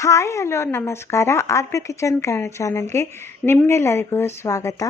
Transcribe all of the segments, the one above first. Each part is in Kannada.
ಹಾಯ್, ಹಲೋ, ನಮಸ್ಕಾರ. ಆರ್ ಬಿ ಕಿಚನ್ ಕನ್ನಡ ಚಾನಲ್ಗೆ ನಿಮಗೆಲ್ಲರಿಗೂ ಸ್ವಾಗತ.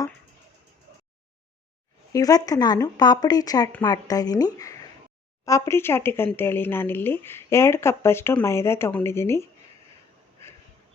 ಇವತ್ತು ನಾನು ಪಾಪಡಿ ಚಾಟ್ ಮಾಡ್ತಾಯಿದ್ದೀನಿ ಪಾಪಡಿ ಚಾಟಿಗಂತೇಳಿ ನಾನಿಲ್ಲಿ ಎರಡು ಕಪ್ಪಷ್ಟು ಮೈದಾ ತೊಗೊಂಡಿದ್ದೀನಿ.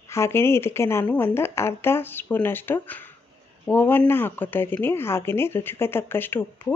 ಹಾಗೆಯೇ ಇದಕ್ಕೆ ನಾನು ಒಂದು ಅರ್ಧ ಸ್ಪೂನಷ್ಟು ಓವನ್ನ ಹಾಕೋತಾ ಇದ್ದೀನಿ. ಹಾಗೆಯೇ ರುಚಿಗೆ ತಕ್ಕಷ್ಟು ಉಪ್ಪು.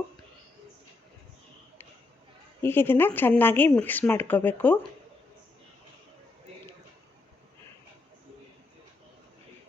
ಈಗ ಇದನ್ನು ಚೆನ್ನಾಗಿ ಮಿಕ್ಸ್ ಮಾಡ್ಕೋಬೇಕು.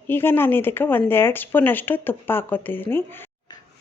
ಈಗ ನಾನು ಇದಕ್ಕೆ ಒಂದೆರಡು ಸ್ಪೂನಷ್ಟು ತುಪ್ಪ ಹಾಕೋತಿದ್ದೀನಿ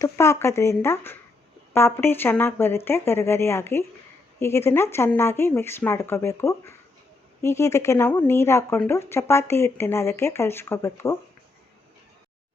ತುಪ್ಪ ಹಾಕೋದ್ರಿಂದ ಪಾಪಡಿ ಚೆನ್ನಾಗಿ ಬರುತ್ತೆ, ಗರಿಗರಿಯಾಗಿ. ಈಗ ಇದನ್ನು ಚೆನ್ನಾಗಿ ಮಿಕ್ಸ್ ಮಾಡ್ಕೋಬೇಕು. ಈಗ ಇದಕ್ಕೆ ನಾವು ನೀರು ಹಾಕ್ಕೊಂಡು ಚಪಾತಿ ಹಿಟ್ಟಿನ ಅದಕ್ಕೆ ಕಲಿಸ್ಕೋಬೇಕು.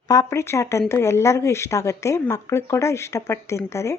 ಪಾಪಡಿ ಚಾಟ್ ಅಂತೂ ಎಲ್ಲರಿಗೂ ಇಷ್ಟ ಆಗುತ್ತೆ, ಮಕ್ಳಿಗೆ ಕೂಡ ಇಷ್ಟಪಟ್ಟು ತಿಂತಾರೆ.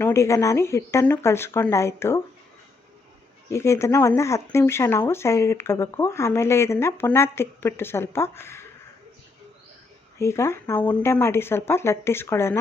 ನೋಡಿ, ಈಗ ನಾನು ಹಿಟ್ಟನ್ನು ಕಲಿಸ್ಕೊಂಡಾಯಿತು. ಈಗ ಇದನ್ನು ಒಂದು ಹತ್ತು ನಿಮಿಷ ನಾವು ಸೈಡ್ಗೆ ಇಟ್ಕೋಬೇಕು. ಆಮೇಲೆ ಇದನ್ನು ಪುನಃ ತಿಕ್ಬಿಟ್ಟು ಸ್ವಲ್ಪ ಈಗ ನಾವು ಉಂಡೆ ಮಾಡಿ ಸ್ವಲ್ಪ ಲಟ್ಟಿಸ್ಕೊಳ್ಳೋಣ.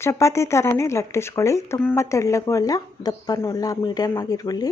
ಚಪಾತಿ ಥರನೇ ಲಟ್ಟಿಸ್ಕೊಳ್ಳಿ. ತುಂಬ ತೆಳ್ಳಗೂ ಅಲ್ಲ, ದಪ್ಪನೂ ಅಲ್ಲ ಮೀಡಿಯಮ್ ಆಗಿರಲಿ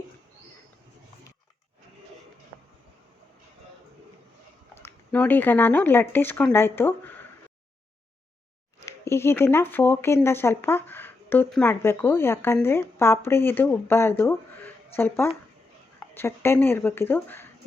ನೋಡಿ, ಈಗ ನಾನು ಲಟ್ಟಿಸ್ಕೊಂಡಾಯಿತು. ಈಗ ಇದನ್ನು ಫೋಕಿಂದ ಸ್ವಲ್ಪ ತೂತು ಮಾಡಬೇಕು. ಯಾಕಂದರೆ ಪಾಪಡಿ ಇದು ಉಬ್ಬಾರ್ದು. ಸ್ವಲ್ಪ ಚಟ್ಟೆನೇ ಇರಬೇಕಿದು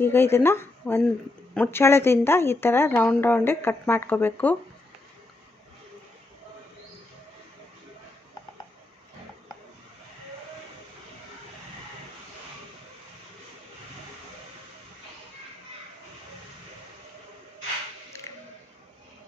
ಈಗ ಇದನ್ನು ಒಂದು ಮುಚ್ಚಳದಿಂದ ಈ ಥರ ರೌಂಡ್ ರೌಂಡಿಗೆ ಕಟ್ ಮಾಡ್ಕೋಬೇಕು.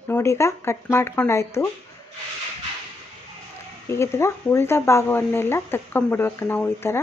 ಈಗ ಕಟ್ ಮಾಡ್ಕೊಂಡಾಯಿತು. ಈಗ ಇದರ ಉಳಿದ ಭಾಗವನ್ನೆಲ್ಲ ತಕ್ಕೊಂಬಿಡ್ಬೇಕು ನಾವು ಈ ಥರ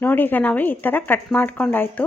ನೋಡಿ ಈಗ ನಾವು ಈ ಥರ ಕಟ್ ಮಾಡ್ಕೊಂಡಾಯಿತು.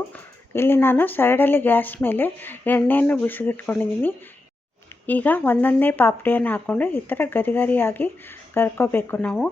ಇಲ್ಲಿ ನಾನು ಸೈಡಲ್ಲಿ ಗ್ಯಾಸ್ ಮೇಲೆ ಎಣ್ಣೆಯನ್ನು ಬಿಸಿಗಿಟ್ಕೊಂಡಿದ್ದೀನಿ ಈಗ ಒಂದೊಂದೇ ಪಾಪಡಿಯನ್ನು ಹಾಕ್ಕೊಂಡು ಈ ಥರ ಗರಿ ಗರಿಯಾಗಿ ಕರ್ಕೋಬೇಕು ನಾವು.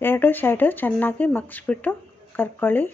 ಎರಡು ಸೈಡು ಚೆನ್ನಾಗಿ ಮಗ್ಸ್ಬಿಟ್ಟು ಕರ್ಕೊಳ್ಳಿ.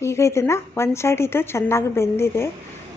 ಈಗ ಇದನ್ನು ಒಂದು ಸೈಡ್ ಇದು ಚೆನ್ನಾಗಿ ಬೆಂದಿದೆ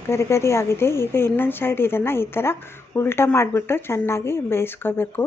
ಗರಿ ಗರಿ ಆಗಿದೆ ಈಗ ಇನ್ನೊಂದು ಸೈಡ್ ಇದನ್ನು ಈ ಥರ ಉಲ್ಟಾ ಮಾಡಿಬಿಟ್ಟು ಚೆನ್ನಾಗಿ ಬೇಯಿಸ್ಕೋಬೇಕು.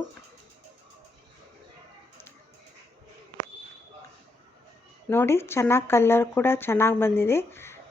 ನೋಡಿ, ಚೆನ್ನಾಗಿ ಕಲ್ಲರ್ ಕೂಡ ಚೆನ್ನಾಗಿ ಬಂದಿದೆ.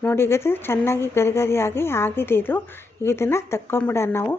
ನೋಡಿ ಇದು ಚೆನ್ನಾಗಿ ಗರಿಗರಿಯಾಗಿ ಆಗಿದೆ ಇದು. ಇದನ್ನು ತಕ್ಕೊಂಬಿಡೋಣ ನಾವು.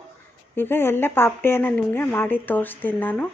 ಈಗ ಎಲ್ಲ ಪಾಪ್ಟಿಯನ್ನು ನಿಮಗೆ ಮಾಡಿ ತೋರಿಸ್ತೀನಿ ನಾನು.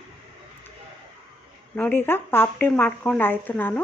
ನೋಡಿ, ಈಗ ಪಾಪ್ಟಿ ಮಾಡ್ಕೊಂಡು ಆಯಿತು ನಾನು.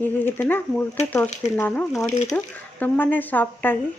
ಈಗ ಇದನ್ನು ಮುರಿದು ತೋರಿಸ್ತೀನಿ ನಾನು. ನೋಡಿ, ಇದು ತುಂಬಾ ಸಾಫ್ಟಾಗಿ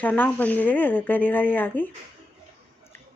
ಚೆನ್ನಾಗಿ ಬಂದಿದೆ ಗರಿಗರಿಯಾಗಿ.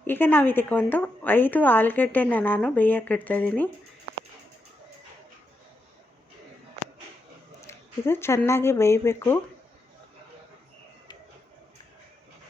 ಈಗ ನಾವು ಇದಕ್ಕೆ ಒಂದು ಐದು ಆಲೂಗಡ್ಡೆನ ನಾನು ಬೇಯಕ್ಕೆ ಇಡ್ತಾಯಿದ್ದೀನಿ ಇದು ಚೆನ್ನಾಗಿ ಬೇಯಬೇಕು.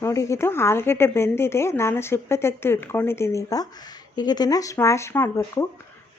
ನೋಡಿ, ಇದು ಆಲೂಗಡ್ಡೆ ಬೆಂದಿದೆ. ನಾನು ಸಿಪ್ಪೆ ತೆಗೆದು ಇಟ್ಕೊಂಡಿದ್ದೀನಿ ಈಗ. ಈಗ ಇದನ್ನು ಸ್ಮ್ಯಾಶ್ ಮಾಡಬೇಕು.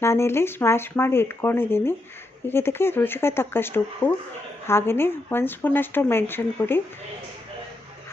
ನಾನಿಲ್ಲಿ ಸ್ಮ್ಯಾಶ್ ಮಾಡಿ ಇಟ್ಕೊಂಡಿದ್ದೀನಿ. ಈಗ ಇದಕ್ಕೆ ರುಚಿಗೆ ತಕ್ಕಷ್ಟು ಉಪ್ಪು, ಹಾಗೆಯೇ ಒಂದು ಸ್ಪೂನಷ್ಟು ಮೆಣಸಿನ ಪುಡಿ,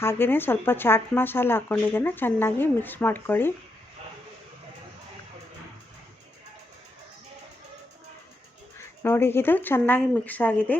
ಹಾಗೆಯೇ ಸ್ವಲ್ಪ ಚಾಟ್ ಮಸಾಲ ಹಾಕ್ಕೊಂಡಿದ್ದನ್ನು ಚೆನ್ನಾಗಿ ಮಿಕ್ಸ್ ಮಾಡ್ಕೊಳ್ಳಿ. ನೋಡಿ, ಇದು ಚೆನ್ನಾಗಿ ಮಿಕ್ಸ್ ಆಗಿದೆ.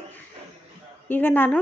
ಈಗ ನಾನು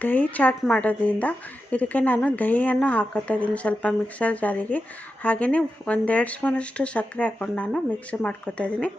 ದಹಿ ಚಾಟ್ ಮಾಡೋದ್ರಿಂದ ಇದಕ್ಕೆ ನಾನು ದಹಿಯನ್ನು ಹಾಕುತ್ತಾ ಇದ್ದೀನಿ ಸ್ವಲ್ಪ ಮಿಕ್ಸರ್ ಜಾರಿಗೆ. ಹಾಗೆಯೇ ಒಂದೆರಡು ಸ್ಪೂನಷ್ಟು ಸಕ್ಕರೆ ಹಾಕ್ಕೊಂಡು ನಾನು ಮಿಕ್ಸ್ ಮಾಡ್ಕೊತಾ ಇದ್ದೀನಿ.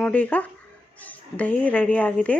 ನೋಡಿ, ಈಗ ದಹಿ ರೆಡಿಯಾಗಿದೆ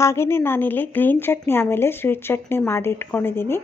ಹಾಗೆಯೇ ನಾನಿಲ್ಲಿ ಗ್ರೀನ್ ಚಟ್ನಿ ಆಮೇಲೆ ಸ್ವೀಟ್ ಚಟ್ನಿ ಮಾಡಿ ಇಟ್ಕೊಂಡಿದ್ದೀನಿ.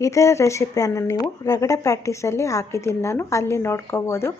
ಇದರ ರೆಸಿಪಿಯನ್ನು ನೀವು ರಗಡ ಪ್ಯಾಟೀಸಲ್ಲಿ ಹಾಕಿದ್ದೀನಿ ನಾನು, ಅಲ್ಲಿ ನೋಡ್ಕೋಬೋದು.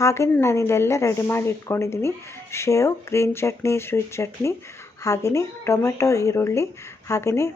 ಹಾಗೆಯೇ ನಾನಿಲ್ಲೆಲ್ಲ ರೆಡಿ ಮಾಡಿ ಇಟ್ಕೊಂಡಿದ್ದೀನಿ. ಶೇವ್ ಗ್ರೀನ್ ಚಟ್ನಿ ಸ್ವೀಟ್ ಚಟ್ನಿ ಹಾಗೆಯೇ ಟೊಮೆಟೊ, ಈರುಳ್ಳಿ ಹಾಗೆಯೇ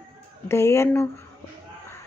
ದಹಿಯನ್ನು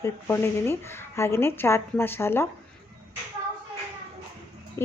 ಇಟ್ಕೊಂಡಿದ್ದೀನಿ. ಹಾಗೆಯೇ ಚಾಟ್ ಮಸಾಲ.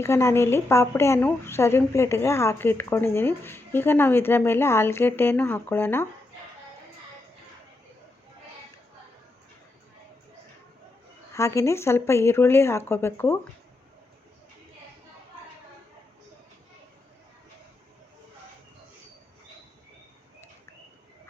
ಈಗ ನಾನಿಲ್ಲಿ ಪಾಪಡಿಯನ್ನು ಸರ್ವಿಂಗ್ ಪ್ಲೇಟಿಗೆ ಹಾಕಿ ಇಟ್ಕೊಂಡಿದ್ದೀನಿ. ಈಗ ನಾವು ಇದರ ಮೇಲೆ ಆಲೂಗೆಡ್ಡೆಯನ್ನು ಹಾಕ್ಕೊಳ್ಳೋಣ ಹಾಗೆಯೇ ಸ್ವಲ್ಪ ಈರುಳ್ಳಿ ಹಾಕ್ಕೋಬೇಕು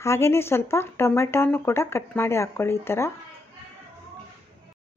ಹಾಗೆಯೇ ಸ್ವಲ್ಪ ಟೊಮೆಟೋನು ಕೂಡ ಕಟ್ ಮಾಡಿ ಹಾಕ್ಕೊಳ್ಳಿ ಈ ಥರ.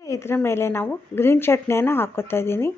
ಇದರ ಮೇಲೆ ನಾವು ಗ್ರೀನ್ ಚಟ್ನಿಯನ್ನು ಹಾಕೋತಾ ಇದ್ದೀನಿ.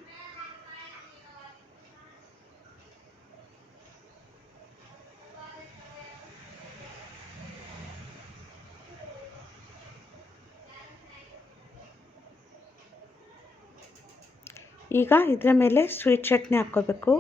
ಈಗ ಇದರ ಮೇಲೆ ಸ್ವೀಟ್ ಚಟ್ನಿ ಹಾಕ್ಕೋಬೇಕು.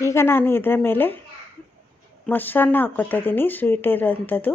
ಈಗ ನಾನು ಇದರ ಮೇಲೆ ಮೊಸರನ್ನ ಹಾಕ್ಕೋತಾ ಇದ್ದೀನಿ ಸ್ವೀಟ್ ಇರೋವಂಥದ್ದು.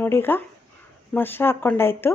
ನೋಡಿ ಈಗ ಮೊಸರು ಹಾಕ್ಕೊಂಡಾಯಿತು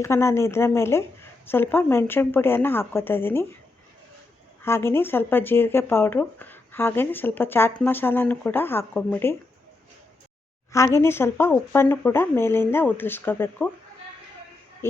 ಈಗ ನಾನು ಇದರ ಮೇಲೆ ಸ್ವಲ್ಪ ಮೆಣಸಿನ ಪುಡಿಯನ್ನು ಹಾಕ್ಕೋತಾ ಹಾಗೆಯೇ ಸ್ವಲ್ಪ ಜೀರಿಗೆ ಪೌಡ್ರು, ಹಾಗೆಯೇ ಸ್ವಲ್ಪ ಚಾಟ್ ಮಸಾಲನೂ ಕೂಡ ಹಾಕ್ಕೊಂಬಿಡಿ ಹಾಗೆಯೇ ಸ್ವಲ್ಪ ಉಪ್ಪನ್ನು ಕೂಡ ಮೇಲಿಂದ ಉದುರಿಸ್ಕೋಬೇಕು.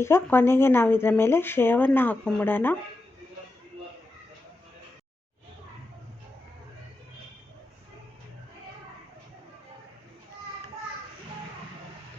ಈಗ ಕೊನೆಗೆ ನಾವು ಇದರ ಮೇಲೆ ಶೇವನ್ನು ಹಾಕೊಂಬಿಡೋಣ.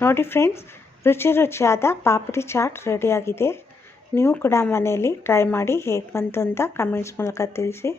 ನೋಡಿ ಫ್ರೆಂಡ್ಸ್, ರುಚಿ ರುಚಿಯಾದ ಪಾಪಡಿ ಚಾಟ್ ರೆಡಿಯಾಗಿದೆ. ನೀವು ಕೂಡ ಮನೆಯಲ್ಲಿ ಟ್ರೈ ಮಾಡಿ ಹೇಗೆ ಬಂತು ಅಂತ ಕಮೆಂಟ್ಸ್ ಮೂಲಕ ತಿಳಿಸಿ.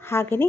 ಹಾಗೆಯೇ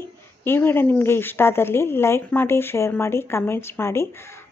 ಈ ವಿಡಿಯೋ ನಿಮಗೆ ಇಷ್ಟ ಆದಲ್ಲಿ ಲೈಕ್ ಮಾಡಿ, ಶೇರ್ ಮಾಡಿ, ಕಮೆಂಟ್ಸ್ ಮಾಡಿ.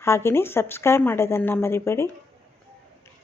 ಹಾಗೆಯೇ ಸಬ್ಸ್ಕ್ರೈಬ್ ಮಾಡೋದನ್ನು ಮರಿಬೇಡಿ.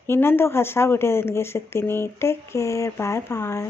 ಇನ್ನೊಂದು ಹೊಸ ವಿಡಿಯೋದೊಂದಿಗೆ ಸಿಗ್ತೀನಿ. ಟೇಕ್ ಕೇರ್ ಬಾಯ್ ಬಾಯ್